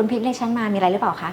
คุณพิมพ์เรียกฉันมามีอะไรหรือเปล่าคะ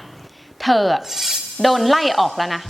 เธออะโดนไล่ออกแล้วนะ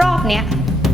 รอบเนี้ย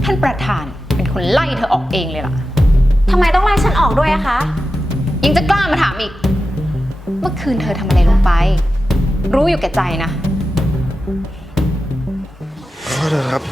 ท่านประธานเป็นคนไล่เธอออกเองเลยล่ะ ทำไมต้องไล่ฉันออกด้วยอะคะ ยังจะกล้ามาถามอีก เมื่อคืนเธอทำอะไรลงไป รู้อยู่แก่ใจนะ ขอโทษครับ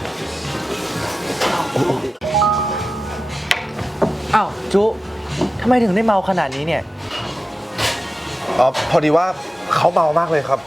อ้าวจุทำไมถึงได้เมาขนาดนี้เนี่ย อ๋อพอดีว่าเขาเมามากเลยครับ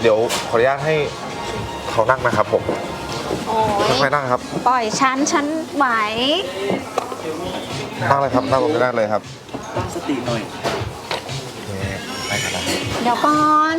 เดี๋ยวขออนุญาตให้เขานั่งนะครับผมโอ้ค่อยๆนั่งครับ ปล่อยฉันฉันไหว นั่งเลยครับ นั่งลงไปนั่งเลยครับตั้งสติหน่อยนี่ได้ครับเดี๋ยวก่อน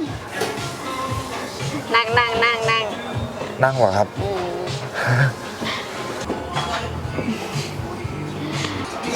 นั่งนั่งนั่งนั่งนั่งหัวครับ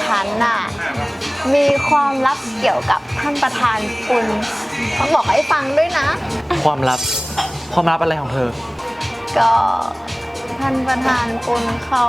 ฉันน่ะ มีความลับเกี่ยวกับท่านประธานคุณต้องบอกให้ฟังด้วยนะ ความลับ ความลับอะไรของเธอ ก็ท่านประธานคุณเขา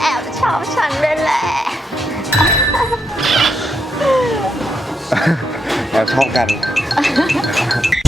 แอบชอบฉันด้วยแหละ แอบชอบกันน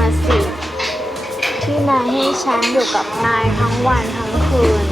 มาสิ ที่นายให้ฉันอยู่กับนายทั้งวันทั้งคืน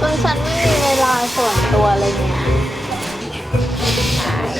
จนฉันไม่มีเวลาส่วนตัวเลยเนี่ยนาย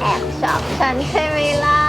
แอบชอบฉันใช่ไหมล่ะ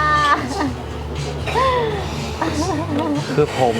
คือผม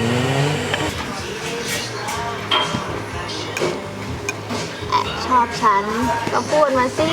แอบชอบฉันก็พูดมาสิ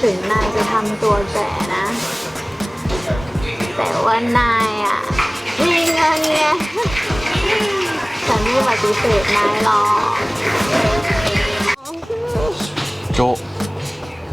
ถึงนายจะทำตัวแก่นะ แต่ว่านายอะมีเงินไงฉันไม่ปฏิเสธนายหรอกโจ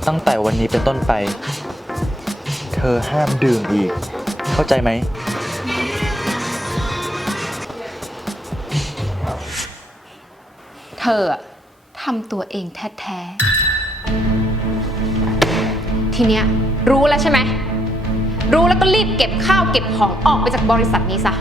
ตั้งแต่วันนี้เป็นต้นไป เธอห้ามดื่มอีก เข้าใจไหม เธออะทำตัวเองแท้ๆ ทีเนี้ยรู้แล้วใช่ไหม รู้แล้วก็รีบเก็บข้าวเก็บของออกไปจากบริษัทนี้ซะ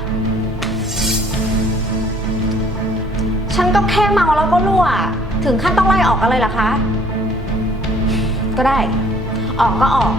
ฉันก็แค่เมาแล้วก็รั่ว ถึงขั้นต้องไล่ออกกันเลยเหรอคะ ก็ได้ ออกก็ออก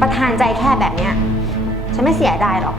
ประธานใจแค่แบบเนี้ย ฉันไม่เสียดายหรอก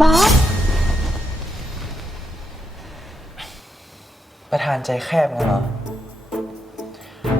บอส ประธานใจแคบงั้นเหรอ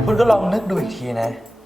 คุณก็ลองนึกดูอีกทีนะเ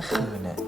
มื่อคืนเนี่ย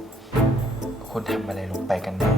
คุณทำอะไรลงไปกันแน่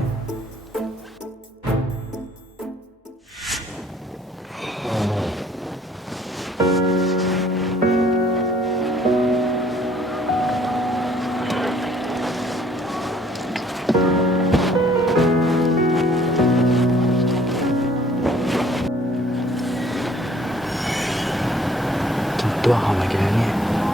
กินตัวหอมมากันแล้วเนี่ย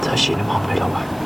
เธอฉีดน้ำหอมเลยเหรอวะ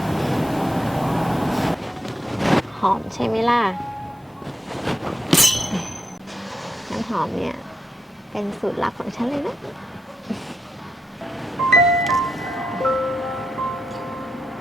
หอมใช่ไหมล่ะ น้ำหอมเนี่ย เป็นสูตรลับของฉันเลยนะ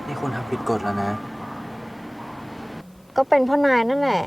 นี่คุณทำผิดกฎแล้วนะ ก็เป็นเพ่อนายนั่นแหละ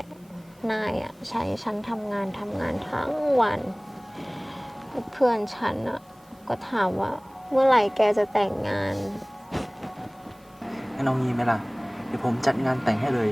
นายอะใช้ฉันทำงานทำงานทั้งวันเพื่อนฉันอะก็ถามว่าเมื่อไหร่แกจะแต่งงานงั้นเอางี้ไหมล่ะ เดี๋ยวผมจัดงานแต่งให้เลย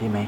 ดีไหม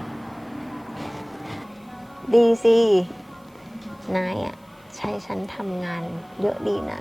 ดีสิ นายอะใช้ฉันทำงานเยอะดีนะ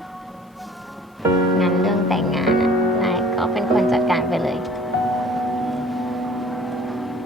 งั้นเรื่องแต่งงานอะนายก็เป็นคนจัดการไปเลย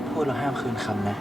พูดแล้วห้ามคืนคำนะ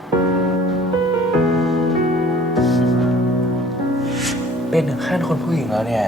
เป็นถึงขั้นคนผู้หญิงแล้วเนี่ย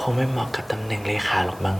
คงไม่เหมาะกับตำแหน่งเลขาหรอกมั้ง